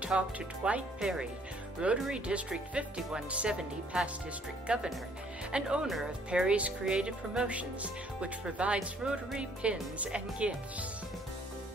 talk to Dwight Perry, Rotary District 5170 past district governor and owner of Perry's Creative Promotions, which provides Rotary pins and gifts.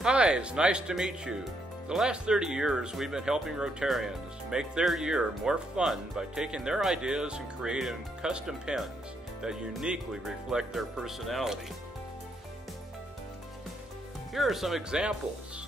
Hi, it's nice to meet you. The last 30 years, we've been helping Rotarians make their year more fun by taking their ideas and creating custom pins that uniquely reflect their personality. Here are some examples.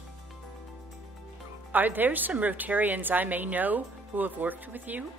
Are there some Rotarians I may know who have worked with you?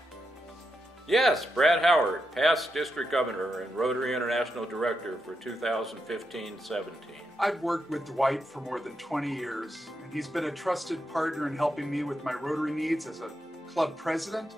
Yes, Brad Howard, past district governor and Rotary International director for 2015 17. I've worked with Dwight for more than 20 years, and he's been a trusted partner in helping me with my Rotary needs as a club president,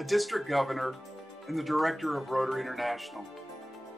a district governor, and the director of Rotary International.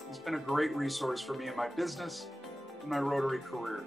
He's been a great resource for me in my business and my Rotary career.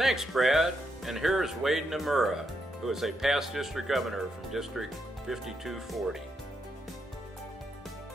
Thanks, Brad. And here's Wade Nomura, who is a past district governor from District 5240.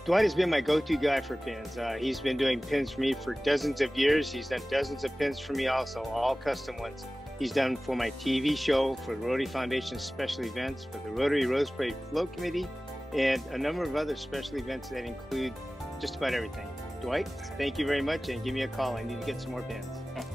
Dwight has been my go-to guy for pins. Uh, he's been doing pins for me for dozens of years. He's done dozens of pins for me also, all custom ones. He's done for my TV show, for the Rotary Foundation special events, for the Rotary Rose Parade Float Committee, and a number of other special events that include just about everything. Dwight, thank you very much, and give me a call. I need to get some more pins.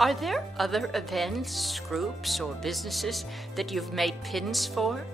Are there other events, groups, or businesses that you've made pins for?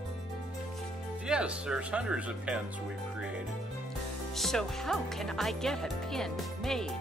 Yes, there's hundreds of pins we've created. So, how can I get a pin made?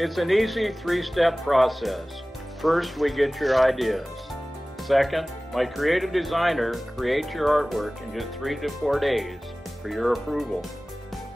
It's an easy three step process. First, we get your ideas. Second, my creative designer creates your artwork in just three to four days for your approval.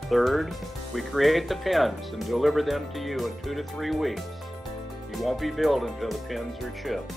Third, we create the pins and deliver them to you in two to three weeks. You won't be billed until the pins are shipped.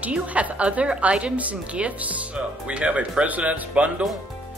Do you have other items and gifts? Uh, we have a President's Bundle,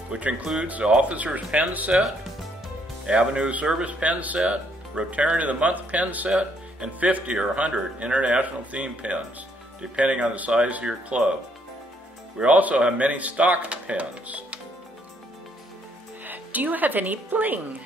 which includes the Officer's Pin Set, Avenue Service Pin Set, Rotarian of the Month Pin Set, and 50 or 100 international theme pins, depending on the size of your club. We also have many stock pins. Do you have any bling?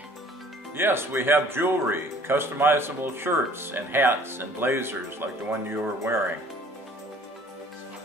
Yes, we have jewelry, customizable shirts and hats and blazers like the one you are wearing.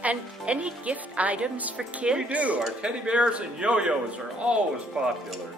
And any gift items for kids? We do. Our teddy bears and yo-yos are always popular.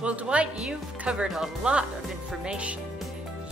Well, Dwight, you've covered a lot of information.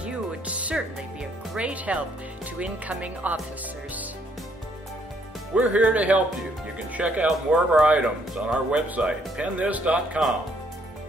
You would certainly be a great help to incoming officers. We're here to help you. You can check out more of our items on our website, penthis.com.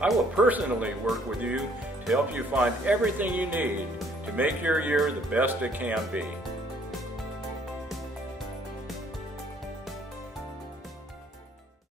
I will personally work with you to help you find everything you need to make your year the best it can be.